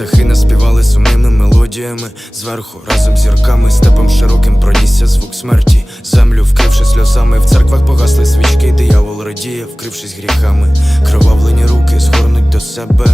птахи наспівали сумними мелодіями Зверху разом зірками, степом широким пронісся звук смерті. Землю вкривши сльозами, в церквах погасли свічки, диявол радіє, вкрившись гріхами. Кровавлені руки згорнуть до себе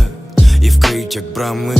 і вкриють, як брами.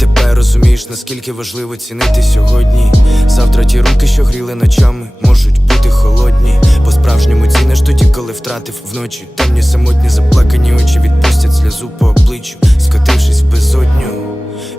Тепер розумієш, наскільки важливо цінити сьогодні. Завтра ті руки, що гріли ночами, можуть бути холодні. По-справжньому ціниш тоді, коли втратив вночі. Темні самотні заплакані очі відпустять сльозу по обличчю, скотившись безодню.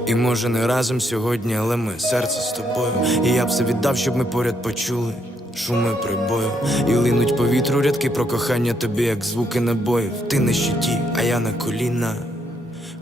І може не разом сьогодні, але ми серце з тобою. І я б все віддав, щоб ми поряд почули. Шуми прибою і линуть по вітру рядки про кохання тобі, як звуки набоїв. Ти на щиті, а я на коліна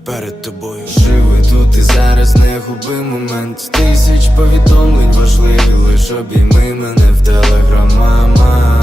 перед тобою. Живи тут і зараз не губи момент. Тисяч повідомлень важливі, лиш обійми мене в телеграм, мама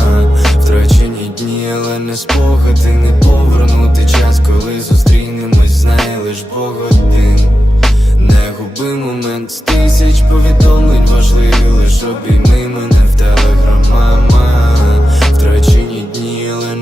Втрачені дні, але не спогади, не повернути час, коли зустрінемось, знає лиш Бог один.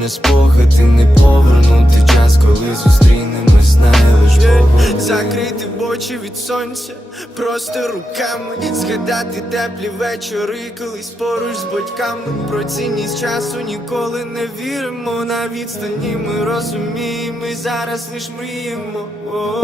Не спогади, не повернути час, коли зустрінемось, лиш Бог один. Закрити очі від сонця, просто руками Згадати теплі вечори, колись поруч з батьками Про цінність часу ніколи не віримо На відстані ми розуміємо, і зараз лиш мріємо О.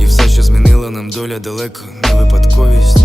І все, що змінила нам доля далеко, не випадковість.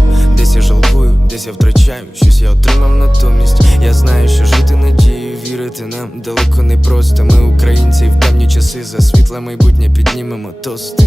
Нам далеко не просто. Ми, українці, в темні часи за світле майбутнє піднімемо тости.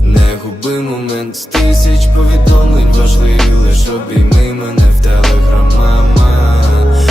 Не губи момент з тисяч повідомлень важливі, лиш обійми мене в телеграм, мама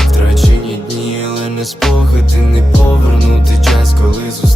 Втрачені дні, але не спогади, не повернути час, коли зустрінемось,